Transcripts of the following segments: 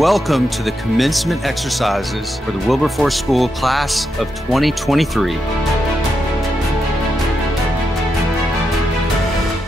Welcome to the commencement exercises for the Wilberforce School class of 2023.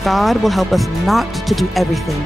God will help us not to do everything,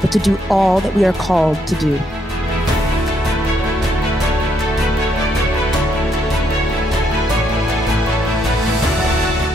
but to do all that we are called to do.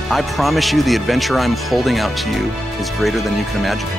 I promise you the adventure I'm holding out to you is greater than you can imagine.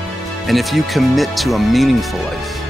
And if you commit to a meaningful life,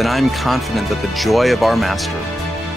then I'm confident that the joy of our Master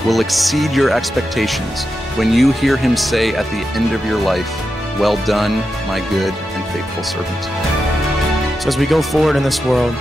will exceed your expectations when you hear him say at the end of your life, Well done, my good and faithful servant. So as we go forward in this world,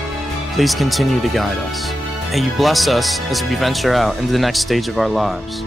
please continue to guide us. And you bless us as we venture out into the next stage of our lives.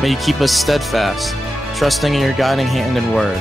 May you keep us steadfast, trusting in your guiding hand and word,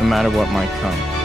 no matter what might come.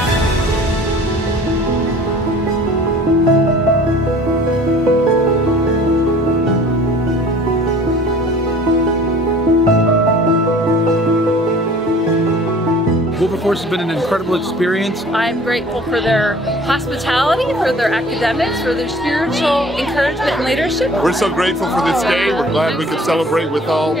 Wilberforce has been an incredible experience. I'm grateful for their hospitality, for their academics, for their spiritual encouragement and leadership. We're so grateful for this day. We're glad we could celebrate with all the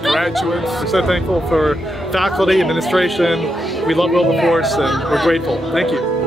graduates. We're so thankful for faculty, administration. We love Wilberforce and we're grateful. Thank you.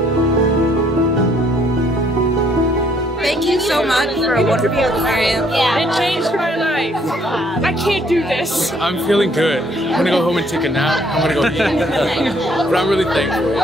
Thank you so much for a wonderful experience. It changed my life. I can't do this. I'm feeling good. I'm gonna go home and take a nap. I'm gonna go eat. but I'm really thankful.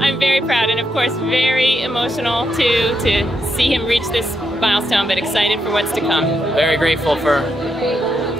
I'm very proud and of course very emotional too to see him reach this milestone, but excited for what's to come. Very grateful for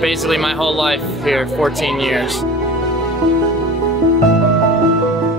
basically my whole life here, 14 years.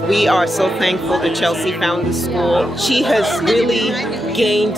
We are so thankful that Chelsea found the school. She has really gained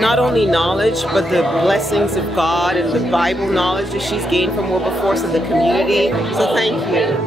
not only knowledge, but the blessings of God and the Bible knowledge that she's gained from Wilberforce and the community. So thank you.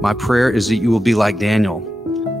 My prayer is that you will be like Daniel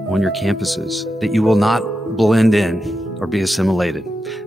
on your campuses, that you will not blend in or be assimilated,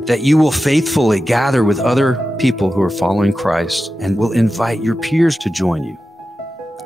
that you will faithfully gather with other people who are following Christ and will invite your peers to join you.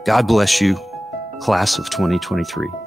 God bless you, class of 2023.